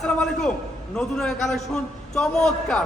আসসালামু আলাইকুম। নতুন কালেকশন চমৎকার।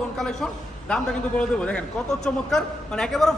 লোন কালেকশন দামটা কিন্তু বলে দেবো। দেখেন, কত চমৎকার। মানে একেবারে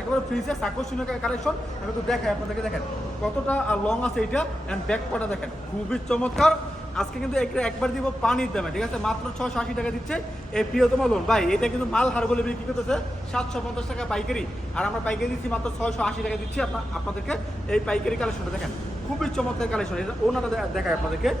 একেবারে আকর্ষণীয় কালেকশন আমি একটু দেখাই আপনাদেরকে, দেখেন। কতটা লং আছে এটা। অ্যান্ড দেখেন, খুবই চমৎকার। আজকে কিন্তু একবার দিব পানির দামে, ঠিক আছে? মাত্র ছশো আশি টাকা দিচ্ছে এই প্রিয়তম লোন ভাই, এটা কিন্তু মাল হার বলে বিক্রি করতেছে সাতশো পঞ্চাশ টাকা পাইকারি। আর আমরা পাইকারি দিচ্ছি মাত্র ছয়শো আশি টাকা দিচ্ছি আপনাদেরকে এই পাইকারি কালেকশনটা দেখেন, খুবই চমৎকার কালেকশন এটা ওনাটা দেখায় আপনাদেরকে।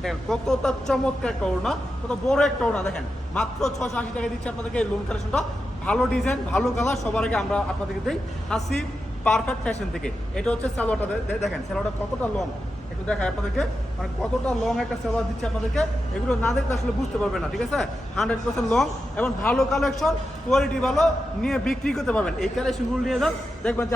দেখেন, কতটা চমৎকার একটা ওড়না, কত বড় একটা ওড়না, দেখেন। মাত্র ছশো আশি টাকা দিচ্ছে আপনাদেরকে এই লোন কালেকশনটা ভালো ডিজাইন ভালো কালার সবার আগে আমরা আপনাদেরকে দিই। হাসি পারফেক্ট ফ্যাশন থেকে। এটা হচ্ছে স্যালোয়ারটা দেখেন স্যালোয়ারটা কতটা লং একটু দেখায় আপনাদেরকে। মানে কতটা লং একটা সেলোয়ার দিচ্ছে আপনাদেরকে। এগুলো না দেখলে আসলে বুঝতে পারবেন না, ঠিক আছে? হান্ড্রেড পার্সেন্ট লং এবং ভালো কালেকশন কোয়ালিটি ভালো, নিয়ে বিক্রি করতে পারবেন। এই কালেকশনগুলো নিয়ে যান, দেখবেন যে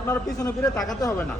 আপনারা পিছনে ফিরে তাকাতে হবে না।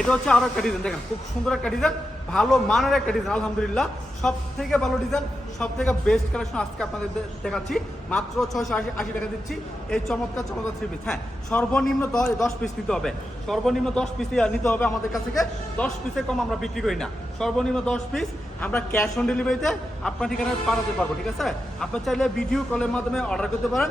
এটা হচ্ছে আরও একটা ডিজাইন দেখেন, খুব সুন্দর একটা ডিজাইন ভালো মানের একটা ডিজাইন আলহামদুলিল্লাহ। সব থেকে ভালো ডিজাইন সব থেকে বেস্ট কালেকশন আজকে আপনাদের দেখাচ্ছি। মাত্র ছয়শো আশি আশি টাকা দিচ্ছি। এই চমৎকার চমৎকার থ্রি পিস হ্যাঁ সর্বনিম্ন দশ পিস নিতে হবে। সর্বনিম্ন দশ পিস নিতে হবে আমাদের কাছ থেকে। দশ পিসের কম আমরা বিক্রি করি না। সর্বনিম্ন দশ পিস আমরা ক্যাশ অন ডেলিভারিতে আপনার ঠিকানায় পাঠাতে পারব, ঠিক আছে? আপনি চাইলে ভিডিও কলের মাধ্যমে অর্ডার করতে পারেন।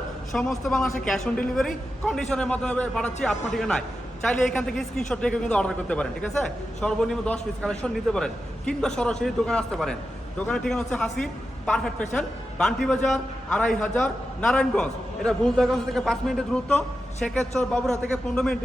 সমস্ত বাংলাদেশে ক্যাশ অন ডেলিভারি কন্ডিশনের মাধ্যমে পাঠাচ্ছি আপনার ঠিকানায়। চাইলে এখান থেকে স্ক্রিনশট রেখে কিন্তু অর্ডার করতে পারেন, ঠিক আছে? সর্বনিম্ন দশ পিস কালেকশন নিতে পারেন, কিংবা সরাসরি দোকানে আসতে পারেন। দোকানের ঠিকানা হচ্ছে হাসি পারফেক্ট ফ্যাশন বান্টি বাজার, আড়াই হাজার, নারায়ণগঞ্জ। এটা ভুলতাগঞ্জ থেকে পাঁচ মিনিটের দূরত্ব শেখেরচর বাবুরা থেকে পনেরো মিনিট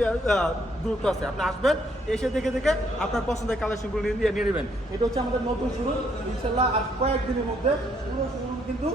দূরত্ব আছে। আপনি আসবেন, এসে দেখে দেখে আপনার পছন্দের কালেকশনগুলো নিয়ে নিয়ে নেবেন। এটা হচ্ছে আমাদের নতুন শুরু। ইনশাল্লাহ আর কয়েকদিনের মধ্যে পুরো শুরু কিন্তু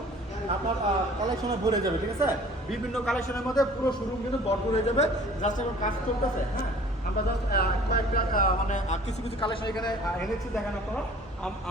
আপনার কালেকশনে ভরে যাবে, ঠিক আছে? বিভিন্ন কালেকশনের মধ্যে পুরো শোরুম কিন্তু ভরপুর হয়ে যাবে। জাস্ট এখন কাজ চলতেছে হ্যাঁ? আমরা জাস্ট কয়েকটা মানে কিছু কিছু কালেকশন এখানে এনেছি, দেখেন আপনারা।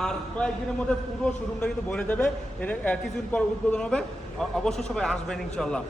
আর কয়েকদিনের মধ্যে পুরো শোরুমটা কিন্তু ভরে যাবে। এর কিছুদিন পর উদ্বোধন হবে। অবশ্যই সবাই আসবেন ইনশাল্লাহ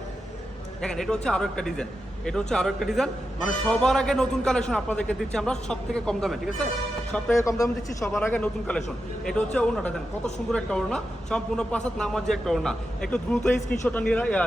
দেখেন, এটা হচ্ছে আরও একটা ডিজাইন এটা হচ্ছে আরও একটা ডিজাইন মানে সবার আগে নতুন কালেকশন আপনাদেরকে দিচ্ছি আমরা সব থেকে কম দামে, ঠিক আছে? সব থেকে কম দামে দিচ্ছি সবার আগে নতুন কালেকশন এটা হচ্ছে ওড়নাটা দেন কত সুন্দর একটা ওড়না। সম্পূর্ণ পাঁচাত নামাজি একটা ওড়না। একটু দ্রুত এই স্ক্রিনশটটা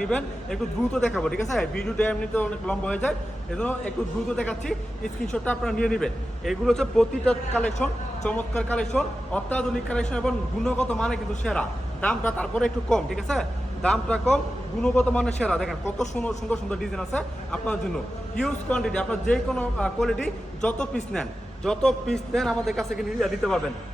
নেবেন, একটু দ্রুত দেখাবো, ঠিক আছে? ভিডিওটা এমনিতে অনেক লম্বা হয়ে যায়, এজন্য একটু দ্রুত দেখাচ্ছি স্ক্রিনশটটা আপনারা নিয়ে নেবেন। এগুলো হচ্ছে প্রতিটা কালেকশন চমৎকার কালেকশন অত্যাধুনিক কালেকশন এবং গুণগত মানে কিন্তু সেরা। দামটা তারপরে একটু কম, ঠিক আছে? দামটা কম, গুণগত মানের সেরা। দেখেন কত সুন্দর সুন্দর সুন্দর ডিজাইন আছে আপনার জন্য। হিউজ কোয়ান্টিটি আপনার যে কোনো কোয়ালিটি যত পিস নেন, যত পিস নেন আমাদের কাছে থেকে নিয়ে পারবেন।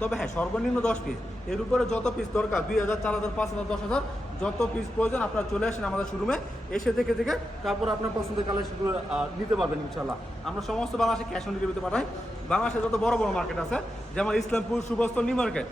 তবে হ্যাঁ সর্বনিম্ন দশ পিস এর উপরে যত পিস দরকার, দুই হাজার, চার হাজার, পাঁচ হাজার, দশ হাজার, যত পিস প্রয়োজন আপনারা চলে আসেন আমাদের শোরুমে এসে দেখে দেখে তারপর আপনার পছন্দের কালেকশনগুলো নিতে পারবেন ইনশাল্লাহ আমরা সমস্ত বাংলাদেশে ক্যাশ অন ডেলিভারিতে পাঠাই। বাংলাদেশে যত বড় বড় মার্কেট আছে, যেমন ইসলামপুর, সুবস্ত, নিউ মার্কেট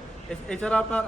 এছাড়া আপনার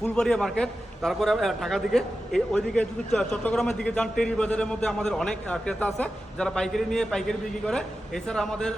ফুলবাড়িয়া মার্কেট তারপরে ঢাকা দিকে। এই ওইদিকে যদি চট্টগ্রামের দিকে যান, টেরি বাজারের মধ্যে আমাদের অনেক ক্রেতা আছে, যারা পাইকারি নিয়ে পাইকারি বিক্রি করে। এছাড়া আমাদের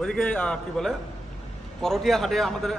ওইদিকে কি বলে, করটিয়া হাটে আমাদের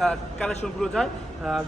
কালেকশনগুলো যায়।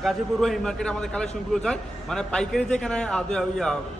গাজীপুর রহিম মার্কেটে আমাদের কালেকশনগুলো যায়। মানে পাইকারি যেখানে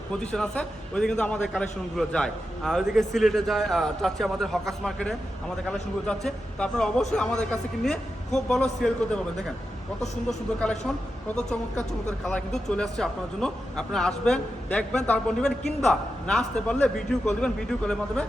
পজিশন আছে, ওইদিকে কিন্তু আমাদের কালেকশনগুলো যায়। আর ওইদিকে সিলেটে যায় যাচ্ছে আমাদের হকাস মার্কেটে আমাদের কালেকশনগুলো যাচ্ছে। তো আপনারা অবশ্যই আমাদের কাছে নিয়ে খুব ভালো সেল করতে পারবেন, দেখেন। কত সুন্দর সুন্দর কালেকশন কত চমৎকার চমৎকার কালার কিন্তু চলে আসছে আপনার জন্য। আপনারা আসবেন, দেখবেন, তারপর নেবেন, কিংবা না আসতে পারলে ভিডিও কল দেবেন ভিডিও কলের মাধ্যমে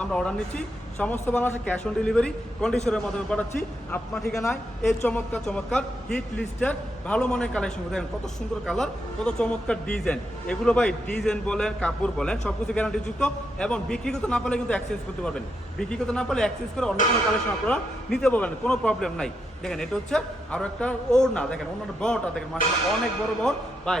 আমরা অর্ডার নিচ্ছি। সমস্ত বাংলাদেশে ক্যাশ অন ডেলিভারি কন্ডিশনের মাধ্যমে পাঠাচ্ছি। আপনার ঠিকানায় এই চমৎকার চমৎকার হিট লিস্টের ভালো মানের কালেকশন দেখেন, কত সুন্দর কালার কত চমৎকার ডিজাইন এগুলো ভাই ডিজাইন বলেন, কাপড় বলেন সব কিছু গ্যারান্টিযুক্ত এবং বিক্রি করতে না পারলে কিন্তু এক্সচেঞ্জ করতে পারবেন। বিক্রি করতে না পারলে এক্সচেঞ্জ করে অন্য কোনো কালেকশন আপনারা নিতে পারবেন, কোনো প্রবলেম নাই। দেখেন, এটা হচ্ছে আরও একটা ওড়না। দেখেন ওনার বড়টা, দেখেন মাসে অনেক বড় বড়। ভাই,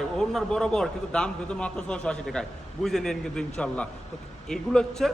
ওড়নার বড় বড় কিন্তু দাম কিন্তু মাত্র ছশো আশি টাকায়। বুঝে নিন কিন্তু ইনশাল্লাহ তো এগুলো হচ্ছে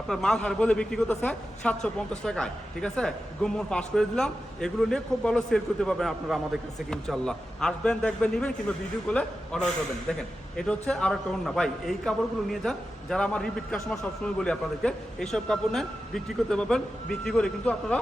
আপনার মাল হার বলে বিক্রি করতেছে সাতশো পঞ্চাশ টাকায়, ঠিক আছে? গুমন পাস করে দিলাম। এগুলো নিয়ে খুব ভালো সেল করতে পারবেন আপনারা আমাদের কাছে ইনশাল্লাহ আসবেন, দেখবেন, নেবেন, কিংবা ভিডিও করে অর্ডার করবেন। দেখেন, এটা হচ্ছে আর একটা না ভাই, এই কাপড়গুলো নিয়ে যান। যারা আমার রিপিট কাস্টমার সবসময় বলি আপনাদেরকে, এইসব কাপড় নেন, বিক্রি করতে পারবেন। বিক্রি করে কিন্তু আপনারা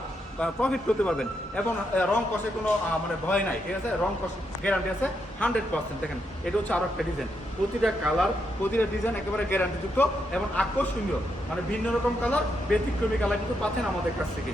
প্রফিট করতে পারবেন। এবং রং কষে কোনো মানে ভয় নাই, ঠিক আছে? রং কষ গ্যারান্টি আছে হান্ড্রেড পার্সেন্ট দেখেন, এটা হচ্ছে আরও একটা ডিজাইন প্রতিটা কালার প্রতিটা ডিজাইন একেবারে গ্যারান্টিযুক্ত এবং আকর্ষণীয়। মানে ভিন্ন রকম কালার ব্যতিক্রমী কালার কিন্তু পাচ্ছেন আমাদের কাছ থেকে।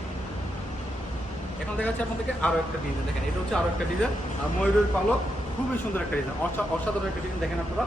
এখন দেখাচ্ছি আপনাদেরকে আরও একটা ডিজাইন দেখেন, এটা হচ্ছে আরও একটা ডিজাইন আর ময়ূরের পালক, খুবই সুন্দর একটা ডিজাইন অসাধারণ একটা ডিজাইন দেখেন আপনারা।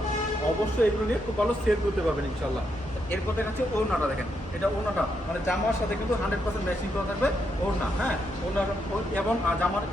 অবশ্যই এগুলো নিয়ে খুব ভালো সেল করতে পারবেন ইনশাল্লাহ এরপর দেখাচ্ছি ওড়নাটা দেখেন। এটা ওড়নাটা মানে জামার সাথে কিন্তু হান্ড্রেড পার্সেন্ট ম্যাচিং করা থাকবে ওড়না হ্যাঁ? ওড়নাটা এবং জামার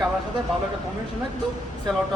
কালার সাথে ভালো একটা কম্বিনেশনে কিন্তু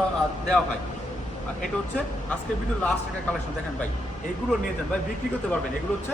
আহ, দেওয়া হয়। আর এটা হচ্ছে আজকের ভিডিও লাস্ট একটা কালেকশন দেখেন ভাই। এইগুলো নিয়ে যান ভাই বিক্রি করতে পারবেন। এগুলো হচ্ছে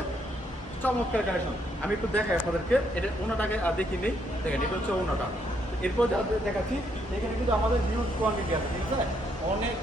চমৎকার কালেকশন আমি একটু দেখাই আপনাদেরকে। এটা ওনাটাকে দেখি নেই। দেখেন এটা হচ্ছে ওনাটা এরপর দেখাচ্ছি, এখানে কিন্তু আমাদের হিউজ কোয়ান্টিটি আছে, ঠিক আছে? অনেক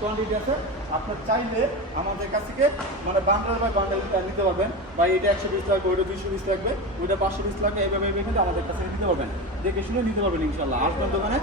কোয়ান্টিটি আছে। আপনার চাইলে আমাদের কাছ থেকে মানে বান্ডেল বাই বান্ডেল নিতে পারবেন। বা এটা একশো পিস লাগবে, ওইটা দুইশো পিস লাগবে, ওইটা পাঁচশো পিস লাগবে এইভাবে এইভাবে আমাদের কাছ নিতে পারবেন। দেখে শুনে নিতে পারবেন ইনশাল্লাহ আসবেন দোকানে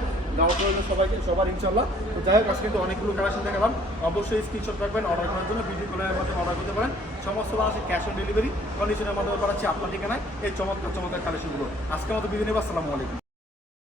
করলে সবাইকে, সবার ইনশাল্লাহ তো যাই হোক, আজকে কিন্তু অনেকগুলো কালেকশন দেখালাম। অবশ্যই স্ক্রিনশট রাখবেন অর্ডার করার জন্য ভিডিও কলের মাধ্যমে অর্ডার করতে পারেন। সমস্ত মানুষের ক্যাশ অন ডেলিভারি কন্ডিশনের মাধ্যমে করাচ্ছি আপনার ঠিকানায়। এই চমৎকার চমৎকার কালেকশনগুলো আজকের মতো বিদিনে আসসালামু আলাইকুম।